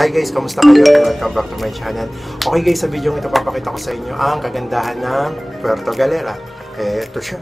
Hi guys, kamusta kayo? Welcome back to my channel. Okay guys, sa video ito papakita ko sa inyo ang kagandahan ng Puerto Galera. Eh, ito siya.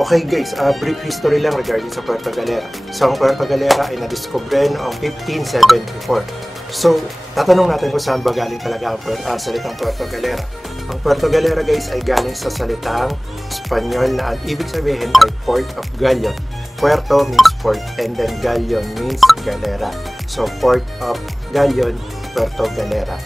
Okay guys, uh, brief history lang regarding sa Puerto Galera. So, ang Puerto Galera ay nadiskubre noong 1574. So, tatanong natin kung saan ba galing talaga ang ah, salitang Puerto Galera. Ang Puerto Galera guys ay galing sa salitang Espanyol na ang ibig sabihin ay Port of Gallion. Puerto means port and then Gallion means galera. So, Port of Gallion, Puerto Galera.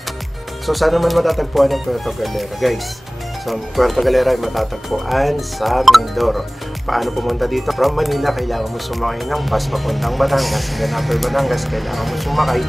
So, saan naman matatagpuan ang Puerto Galera guys? So, Puerto Galera ay matatagpuan sa Mindoro. Paano pumunta dito? From Manila, kailangan mo sumakay ng bus papuntang Batangas. And then after Batangas, kailangan mo sumakay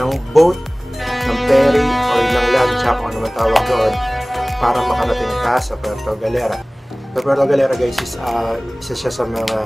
ng boat, ng ferry, o ng lancha, kung ano man tawag doon, para makarating ka sa Puerto Galera. Sa Puerto Galera guys is uh, isa siya sa mga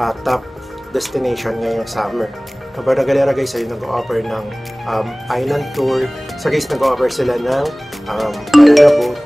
uh, top destination ngayong summer. Sa Puerto Galera guys ay nag-offer ng um, island tour. So guys, nag-offer sila ng um, banana boat,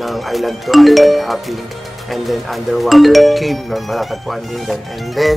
ng island to island hopping, and then underwater cave na matatagpuan din doon. And then,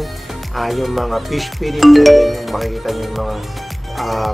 uh, yung mga fish feeding, and yung makikita nyo yung mga uh,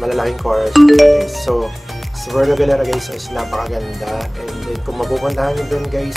malalaking corals. guys. So, sa Galera guys is napakaganda. And then, kung mapupuntahan nyo doon guys,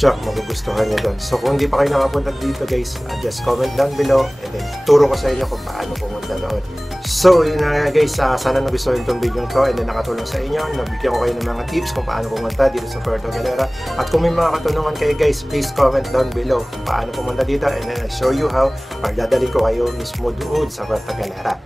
Tsak, magugustuhan nyo doon. So kung hindi pa kayo nakapunta dito guys, uh, just comment down below and then turo ko sa inyo kung paano pumunta doon. So yun na nga guys, uh, sana nagustuhan itong video to and then nakatulong sa inyo. Nabigyan ko kayo ng mga tips kung paano pumunta dito sa Puerto Galera. At kung may mga katanungan kayo guys, please comment down below kung paano pumunta dito and then I show you how or dadalhin ko kayo mismo doon sa Puerto Galera.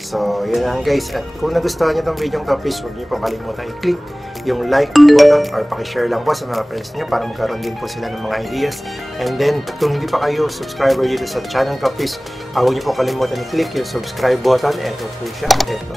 So, yun lang guys. At kung nagustuhan nyo itong video to, please huwag nyo pong kalimutan i-click yung like button or pakishare lang po sa mga friends nyo para magkaroon din po sila ng mga ideas. And then, kung hindi pa kayo subscriber dito sa channel ko, please uh, huwag nyo pong kalimutan i-click yung subscribe button. Ito po siya. Ito.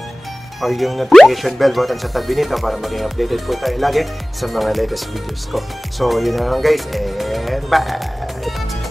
Or yung notification bell button sa tabi nito para maging updated po tayo lagi sa mga latest videos ko. So, yun na lang guys. And bye!